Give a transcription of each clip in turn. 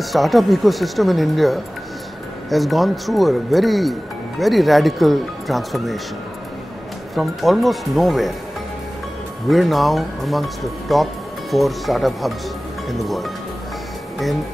startup ecosystem in India has gone through a very, very radical transformation. From almost nowhere, we're now amongst the top four startup hubs in the world. And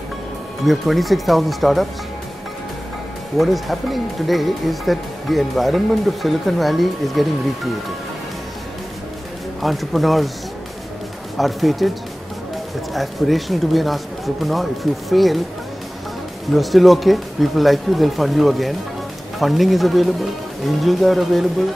we have 26,000 startups. What is happening today is that the environment of Silicon Valley is getting recreated. Entrepreneurs are feted. It's aspirational to be an entrepreneur. If you fail, you're still okay. People like you, they'll fund you again. Funding is available, angels are available.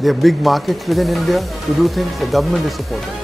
There are big markets within India to do things. The government is supporting.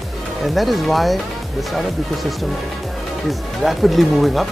And that is why the startup ecosystem is rapidly moving up.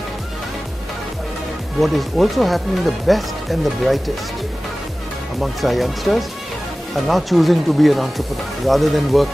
What is also happening, the best and the brightest amongst our youngsters are now choosing to be an entrepreneur rather than work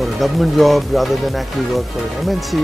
for a government job, rather than actually work for an MNC.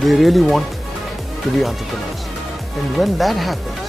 They really want to be entrepreneurs. And when that happens,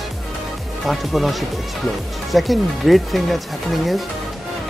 entrepreneurship explodes. Second great thing that's happening is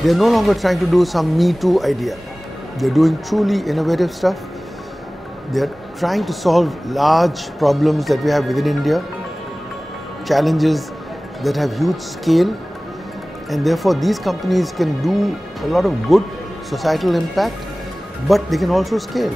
they're no longer trying to do some Me Too idea. They're doing truly innovative stuff. They're trying to solve large problems that we have within India, challenges that have huge scale, and therefore these companies can do a lot of good societal impact, but they can also scale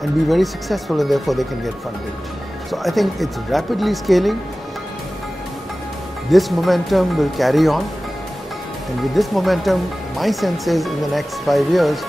and be very successful, and therefore they can get funding. So I think it's rapidly scaling. This momentum will carry on. And with this momentum, my sense is in the next five years,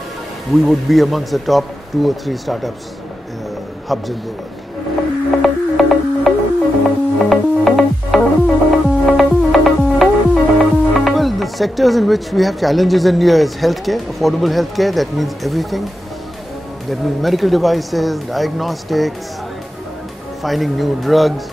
we would be amongst the top two or three startups uh, hubs in the world. Sectors in which we have challenges in India is healthcare, affordable healthcare. That means everything. That means medical devices, diagnostics, finding new drugs,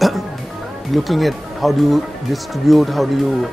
looking at how do you distribute, how do you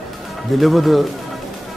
deliver the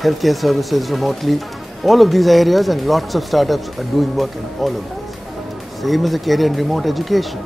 healthcare services remotely. All of these areas and lots of startups are doing work in all of this. Same as a career in remote education.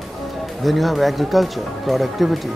Then you have agriculture, productivity.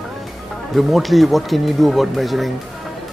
Remotely, what can you do about measuring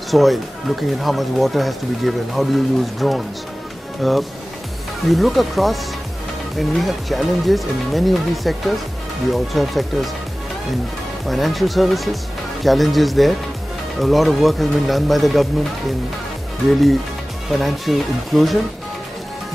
soil, looking at how much water has to be given, how do you use drones. Uh, you look across and we have challenges in many of these sectors. We also have sectors in financial services, challenges there. A lot of work has been done by the government in really financial inclusion.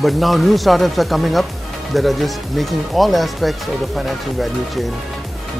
But now new startups are coming up that are just making all aspects of the financial value chain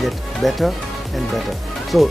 get better and better. So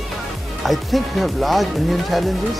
I think we have large Indian challenges.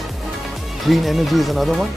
Clean energy is another one.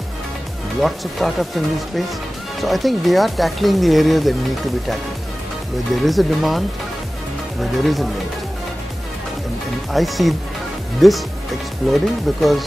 Lots of startups in this space. So I think they are tackling the areas that need to be tackled. Where there is a demand, where there is a need. And, and I see this exploding because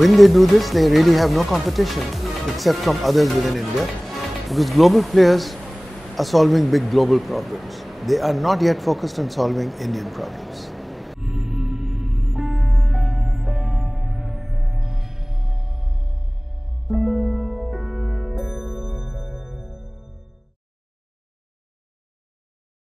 when they do this, they really have no competition except from others within India. Because global players are solving big global problems. They are not yet focused on solving Indian problems.